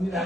మీరు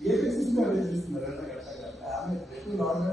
ఏ బేసిస్ మీద చేస్తున్నారు అంటే కరెక్ట్ ఆమె రెగ్యులర్ ఆర్డర్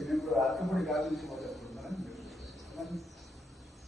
నేను కూడా అర్థపడి కాదు నుంచి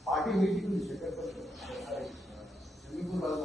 పార్టీ మీటింగ్ ఉంది చక్కెర ఎందుకు రాదు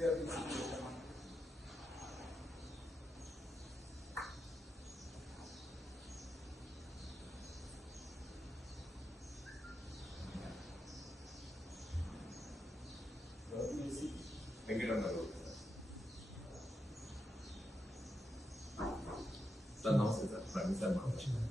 చక్రపతి చంద్రపూర్ రాజధాని వెంకటరమణ సార్ నమస్తే సార్ ప్రవీణ్ సార్ మాట్లాడుతున్నాను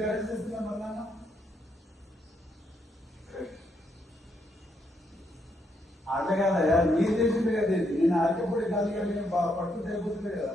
నమస్తే ఎందుకు అరెస్ట్ చేస్తున్నాం అన్నా అట్లా కాదయా మీరు తెలిసిందే కదా ఇది నేను అరకపూడి గాలి కానీ పట్టుకుంటే అయిపోతుంది కదా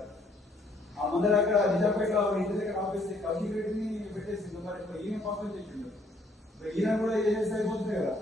ఆ ముందర అక్కడ నిజాపేట ఇంటి దగ్గర ఆఫీస్ కమిటీ పెట్టి పెట్టేసింది మరి ఇప్పుడు ఈయన పాపం చెప్పిండు ఇప్పుడు ఈయన కూడా చేస్తే అయిపోతుంది కదా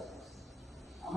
ఆ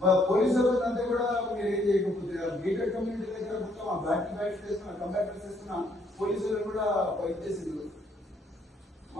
మరి పోలీసులు అంతా కూడా మీరు ఏం చేయకపోతే మీటర్ కమ్యూనిటీ దగ్గర మొత్తం ఆ బ్యాక్ టు చేస్తున్న కంపాక్టర్ చేస్తున్న పోలీసులు కూడా ఇచ్చేసిండ్రు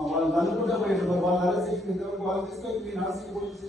వాళ్ళు నన్ను కూడా పోయారు మరి వాళ్ళు అరెస్ట్ ఇంతవరకు వాళ్ళు తీసుకొని మీ నాసిక్ పోలీస్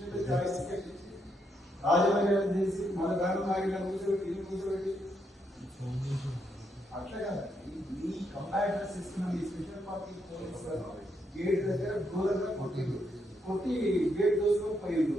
రాజమండ్రి చేసి మన దాని ఆగిన కూర్చోబెట్టి ఇల్లు కూర్చోబెట్టి. అట్లా కాదండి మీ కంపాక్టర్ సిస్టమ్ మీ స్పెషల్ పార్టీ పోలీస్ గేట్ దగ్గర దూరంగా కొట్టిండు కొట్టి గేట్ దోసుకొని పోయిండు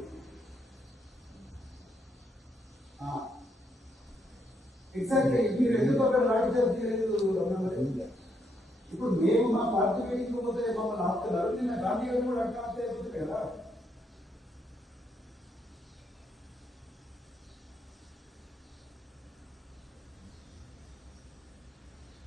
ఇప్పుడు మేము మా పార్టీ మీటింగ్ పోతే మమ్మల్ని ఆపుతున్నారు నిన్న గాంధీ గారు కూడా అట్లా ఆపితే అయిపోతుంది కదా?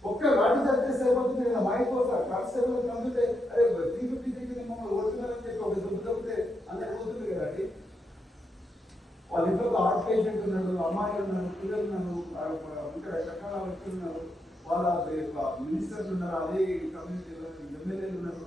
ఒక్క లాఠీ చార్జ్ చేస్తే అయిపోతుంది కదా మా అయిపోతా కానిస్టేబుల్ అరే వాళ్ళ ఇంట్లో హార్ట్ పేషెంట్ ఉన్నాడు అమ్మాయిలు ఉన్నారు పిల్లలు ఉన్నారు ఆ, ఇంకా రకరకాల వ్యక్తులు ఉన్నారు. వాళ్ళ మినిస్టర్స్ ఉన్నారు అదే కమ్యూనిటీలో ఎమ్మెల్యేలు ఉన్నారు.